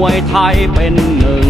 วยไทยเป็นหนึ่ง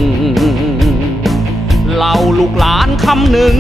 เหล่าลูกหลานคำหนึ่ง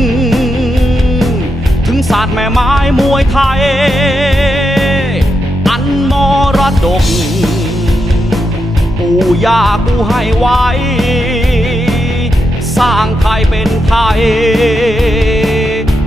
ถึงศาสตร์แม่ไม้มวยไทย อันมรดก ปู่ย่ากูให้ไว้ สร้างไทยเป็นไทย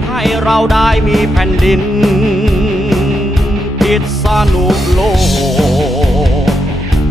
ให้เราได้มีแผ่นดิน พิษณุโลก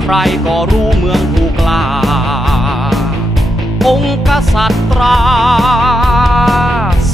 ใครก็รู้ องค์กษัตรา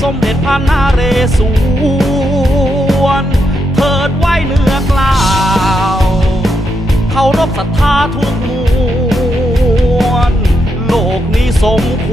สมเด็จพระนาเรศวร เถิดไว้เนื้อกล่าวเคารพศรัทธาทุกมวล โลกนี้สมค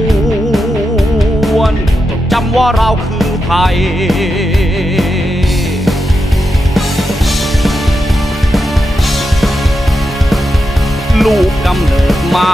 วรจดจำว่าเราคือไทยลูกกำเนิดมา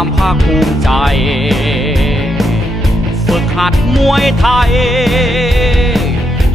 ความภาคภูมิใจ ฝึกหัดมวยไทย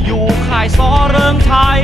อยู่ค่ายซอเริงชัย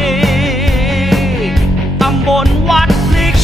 ตำบลวัดพริก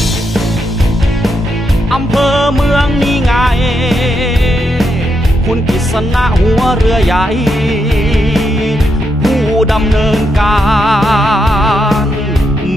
อำเภอเมืองนี่ไง คุณกิษณะหัวเรือใหญ่ ผู้ดำเนินการ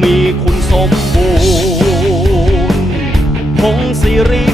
มีคุณสมบูรณ์พงศิริ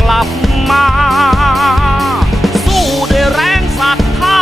กลับมา สู้ด้วยแรงศรัทธา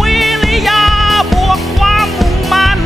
วิริยาบวกความมุ่งมั่น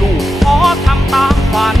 ลูกขอทำตามฝัน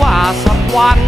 ว่าสักวัน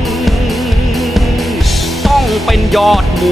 ต้องเป็นยอดม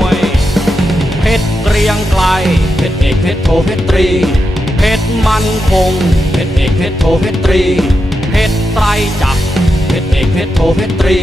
วยเพชรเกรียงไกลเพชรเอกเพชรโทเพชรตรีเพชรมันคงเพชรเอกเพชรโทเพชรตรีเพชรไตรจักร เพชรเอกเพชรโทเพชรตรี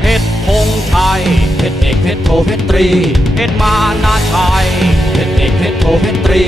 เพชรพงชัยเพชรเอกเพชรโทเพชรตรีเพชรมานาชัยเพชรเอกเพชรโทเพชรตรี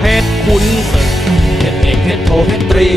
เพชรขุนศึกเพชรเอกเพชรโทเพชรตรี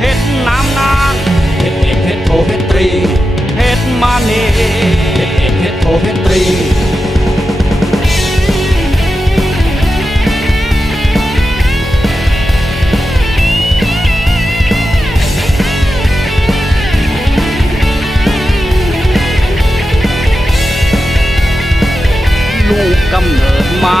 กำเนิดมา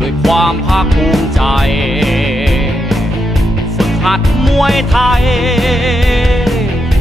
ด้วยความภาคภูมิใจ ฝึกหัดมวยไทย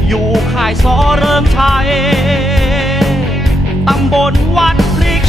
อยู่ค่ายซอเริงชัยตำบลวัดพริก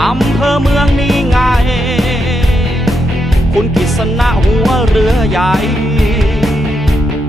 อำเภอเมืองนี่ไง คุณกิษณะหัวเรือใหญ่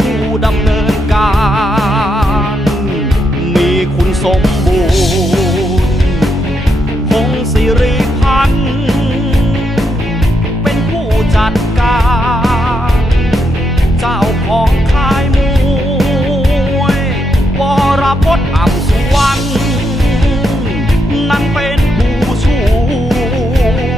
ผู้ดำเนินการ มีคุณสมบ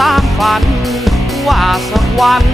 ตามฝันว่าสักวัน